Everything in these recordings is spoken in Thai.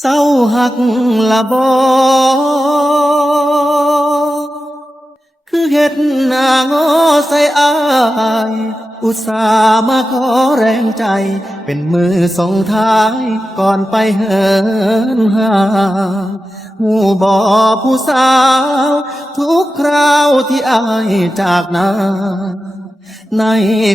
เศร้าหักละบอคือเห็ดหน้างอใส่อาย อุตส่าห์มาขอแรงใจ เป็นมือส่งท้ายก่อนไปเหินหางหูบอผู้สาว ทุกคราวที่อายจากนา ใน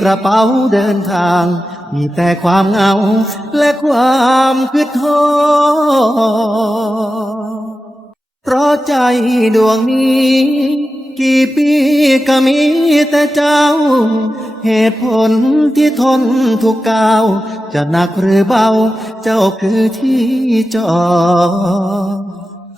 กระเป๋าเดินทาง มีแต่ความเหงา และความคิดท้อเพราะใจดวงนี้ กี่ปีก็มีแต่เจ้า เหตุผลที่ทนทุกก้าว จะหนักหรือเบา เจ้าคือที่จอ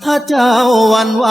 ถ้าเจ้าวันไหว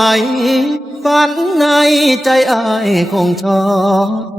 ฝันในใจอายคงชอบ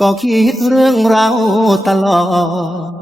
ก็คิดเรื่องเราตลอด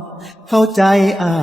เข้าใจอา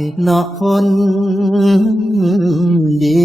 ยเนาะคนดี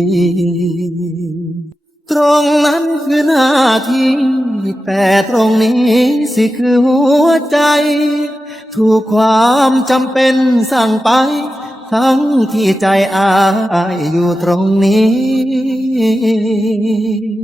ตรงนั้นคือหน้าที่แต่ตรงนี้สิคือหัวใจ ถูกความจำเป็นสั่งไปทั้งที่ใจอายอยู่ตรงนี้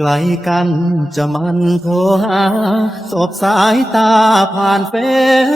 ไกลกันจะมันโทรหา สบสายตาผ่านเฟ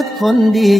ซคนดี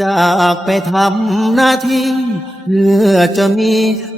จากไปทำหน้าที่เพื่อจะมี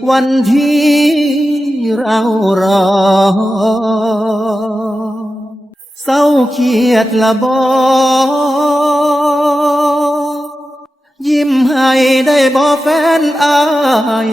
วันที่เรารอ เศร้าเครียดละบอ ยิ้มให้ได้บอแฟนอาย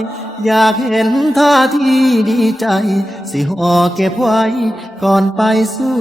อยากเห็นท่าที่ดีใจ สิห่อเก็บไว้ ก่อนไปสู้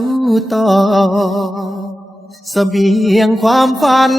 ต่อเสบียงความฝัน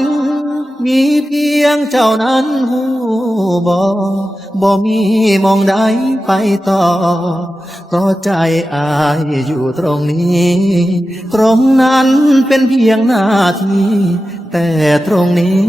มีเพียงเจ้านั้นหูบอบ่มีมองใดไปต่อ เพราะใจอายอยู่ตรงนี้ ตรงนั้นเป็นเพียงหน้าที่ แต่ตรงนี้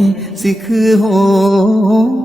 สิคือหั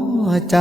ว ใจ